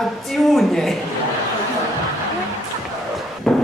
Acțiune!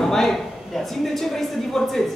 Mamaie, Da. țin de ce vrei să divorțezi?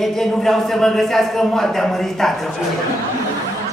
E de nu vreau să mă găsească moartea măritată.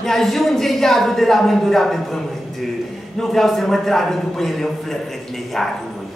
Mi-ajunge iadul de la mândurea pe pământ. Nu vreau să mă tragă după ele în flăcările iadului.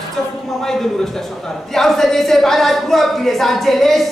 Ce ți-a făcut mamaie de urăște așa tare? Vreau să ne separați gropile, s-a înțeles?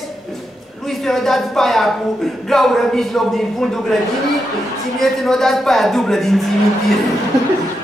Lui să-i dat paia cu gaură în mijloc din fundul grădinii și mie să-mi dat paia dublă din cimitir.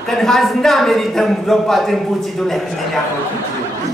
Că în haz n-a merităm gropat în puții dulecă de ne-a făcut.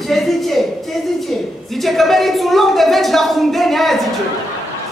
Ce zice? Ce zice? Zice că meriți un loc de veci la fundeni, aia zice.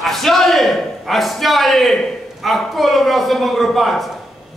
Așa e! Așa e! Acolo vreau să mă îngropați!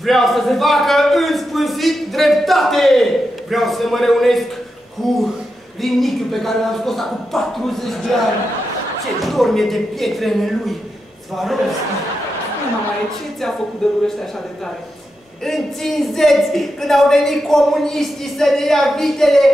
Vreau să se facă în sfârșit dreptate! Vreau să mă reunesc cu limnichiul pe care l-am scos acum 40 de ani. Ce dorme de pietrele lui, Swarovski. Nu, mamaie, ce ți-a făcut de urăște așa de tare? În 50, când au venit comuniștii să ne ia vitele,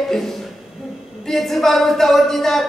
Piețăvarul ăsta ordinar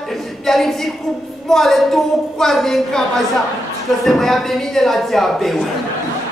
mi-a lipsit cu moale două coarne în cap așa și că se mă ia pe mine la țeapeu.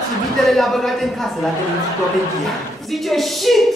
Și vitele le-a băgat în casă la enciclopedia. Zice shit!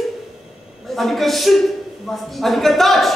Adică shit! Vastine. Adică taci!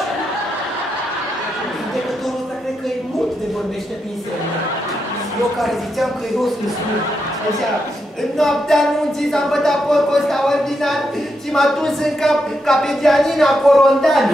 Judecătorul ăsta cred că e mult de vorbește prin semne. Eu care ziceam că e rost în smurt. Așa, în noaptea anunții s-a împătat porcul ăsta ordinar și m-a tuns în cap ca pe Gianina Corondan.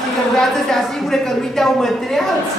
Și că vrea să se asigure că nu-i dau mătrealți.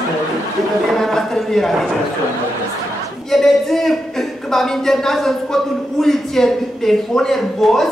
Că pe vremea noastră nu era nici somnul ăsta. E bețiv! Când m-am internat să-mi scot un ulcer pe fon nervos,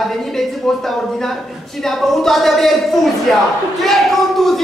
a venit bețivul ăsta ordinar și mi-a băut toată perfuzia. Ce contuzie,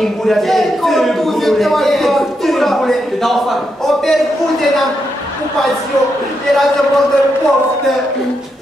zi mă, tingură de Ce contuzie te mai fractura! târgule. Te dau afară. O perfuze n-am cupat eu, era să mor de poftă.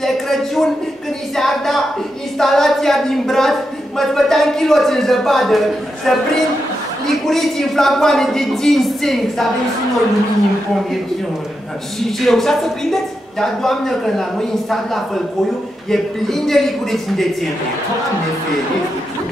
De Crăciun, când îi se arda instalația din braț, mă spăteam chiloți în zăpadă, să prind licuriți în flacoane de ginseng, să avem și noi lumini în comerciuri. Și ce reușeați să prindeți? Dar, doamnă, că la noi în sat, la Fălcoiu, e plin de licuriți în decembrie. Doamne ferește!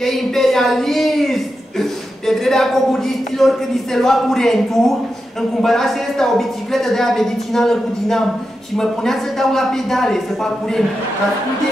Moș, E imperialist! Pe vremea comunistilor, când îi se lua curentul, îmi cumpărase ăsta o bicicletă de aia medicinală cu dinam și mă punea să dau la pedale, să fac curent. Ca asculte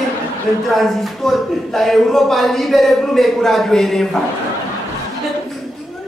în tranzistor la Europa Liberă glume cu Radio Erevan.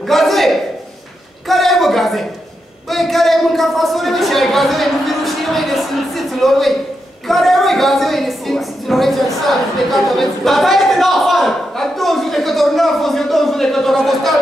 Gaze! Care ai, bă, gaze? Băi, care ai mâncat fasole, băi, și ai gaze, băi, nu vi rușine, băi, de simțiților, băi? Care ai, băi, gaze, băi, de simțiților, aici, în sală, judecat, aveți dar gaze? da, te dau afară! La două judecători n-am fost eu, două judecători, am fost al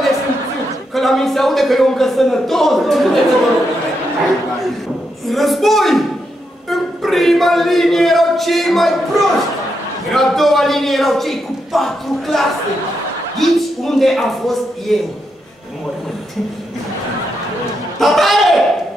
nesimțit. Că la mine se aude că eu încă sănătos, două judecători. În război, în prima linie erau cei mai proști. În a doua linie erau cei cu patru clase. Ghiți unde am fost eu. Mormânt. Tatare!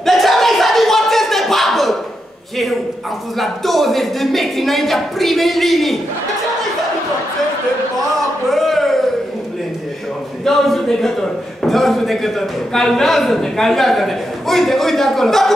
De ce vrei să divorțezi de babă? Eu am fost la 20 de metri înaintea primei linii. De ce vrei să divorțezi de babă? Domn judecător, domn judecător, calmează-te, calmează-te. Uite, uite acolo. Dar